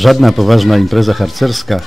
żadna poważna impreza harcerska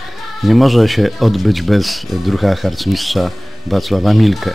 nie może się odbyć bez druha harcmistrza Wacława Milkę.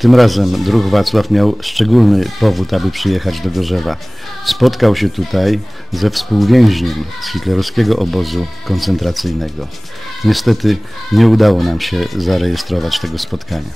Tym razem druh Wacław miał szczególny powód, aby przyjechać do Gorzewa. Spotkał się tutaj ze współwięźniem z hitlerowskiego obozu koncentracyjnego. Niestety nie udało nam się zarejestrować tego spotkania.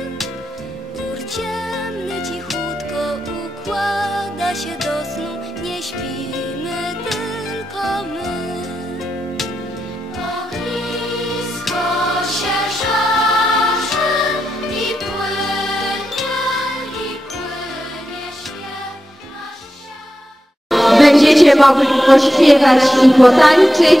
Mogli pośpiewać i potańczyć,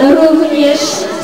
również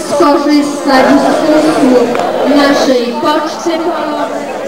skorzystać z usług naszej poczty polowej.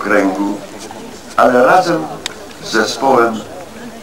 Płockiego Kręgu, ale razem z zespołem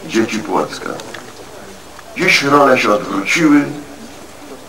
Dzieci Płocka. Dziś role się odwróciły,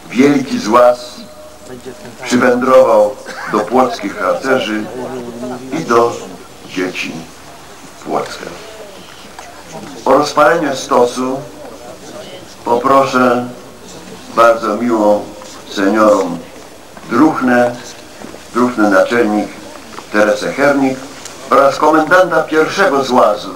wielki złaz przywędrował do płockich harcerzy i do dzieci Płocka. O rozpalenie stosu poproszę bardzo miło seniorom Druchnę, Druchny naczelnik Teresę Hernik oraz komendanta pierwszego złazu,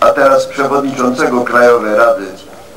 a teraz przewodniczącego Krajowej Rady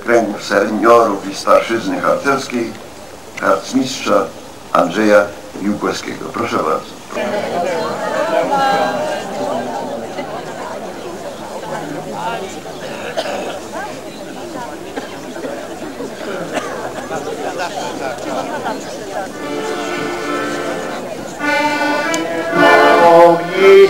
Kręgów Seniorów i Starszyzny Harcerskiej, harcmistrza Andrzeja Jułkowskiego. Proszę bardzo.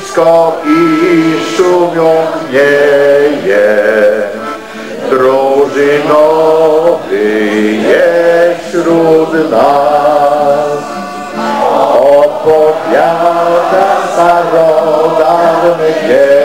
Ognisko i szumią mieje. Drużynowy jest wśród nas. Opowiada starodawny dzieje,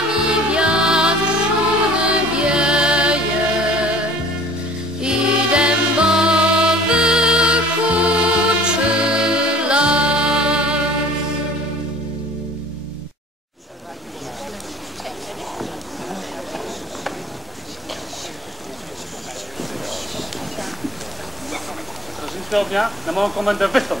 Strażnicy Ognia na moją komendę wystąp.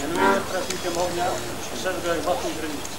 Mianuję Strażnikiem Ognia szerzej jak własną źrenicy.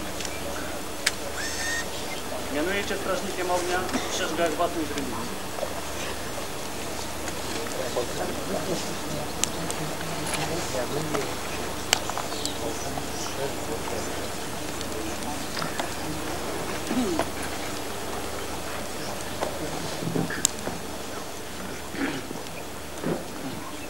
Mianuję Cię Strażnikiem Ognia szerzej jak własną źrenicy.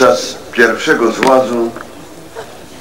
Podczas pierwszego złazu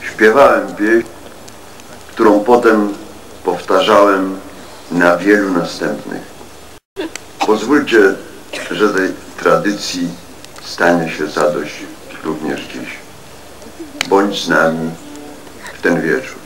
śpiewałem pieśń, którą potem powtarzałem na wielu następnych. Pozwólcie, że tej tradycji stanie się zadość również dziś. Bądź z nami w ten wieczór.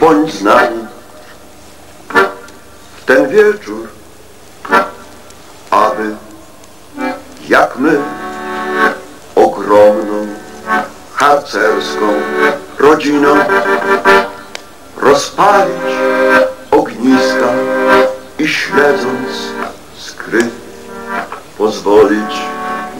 Bądź z nami w ten wieczór,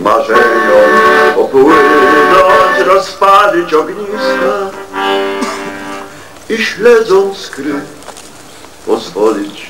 marzeniom popłynąć, rozpalić ogniska i śledząc skry pozwolić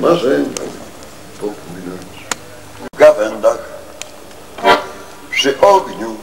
marzeniom popłynąć. W gawędach przy ogniu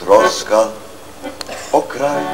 troska o kraj,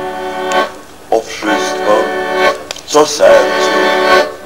o wszystko, co sercu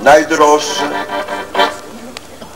najdroższe,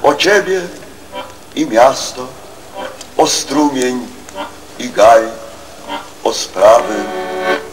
o Ciebie i miasto, o strumień i gaj, o sprawy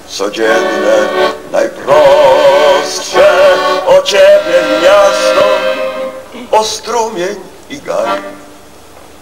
codzienne, najprostsze, o Ciebie miasto, o strumień i gaj,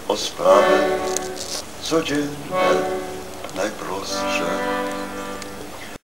o sprawy codzienne, najprostsze.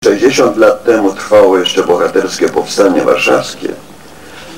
60 lat temu trwało jeszcze bohaterskie powstanie warszawskie.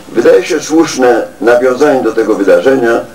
Wydaje się słuszne nawiązanie do tego wydarzenia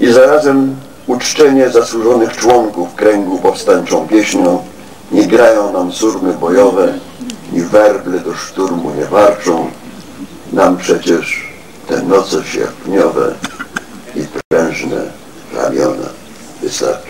i zarazem uczczenie zasłużonych członków kręgu powstańczą pieśnią Nie grają nam surmy bojowe, ni werble do szturmu nie warczą. Nam przecież te noce sierpniowe i prężne ramiona wystarczy.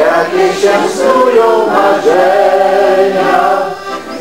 Jakie się snują marzenia,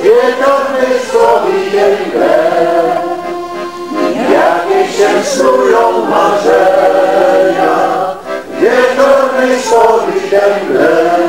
wieczorny słowikiem grę. Jakie się snują marzenia, wieczorny słowikiem grę.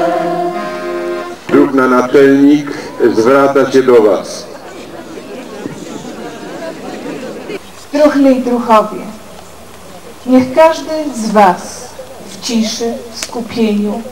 Druhna naczelnik zwraca się do Was. Druchny i druchowie, niech każdy z Was w ciszy, skupieniu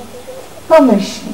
pomyśli,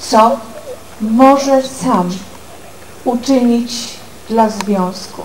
co może sam uczynić dla związku.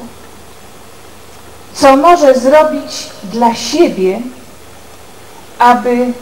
Co może zrobić dla siebie, aby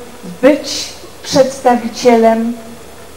być przedstawicielem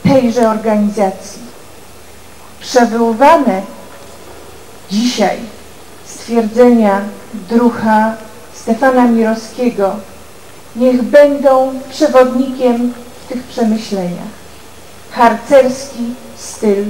tejże organizacji. Przewoływane dzisiaj stwierdzenia drucha Stefana Mirowskiego niech będą przewodnikiem w tych przemyśleniach. Harcerski styl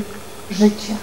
życia.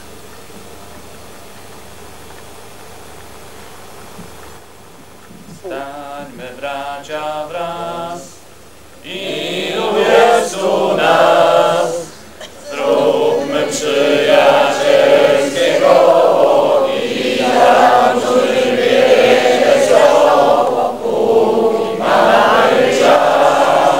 Stańmy bracia wraz i Jezu na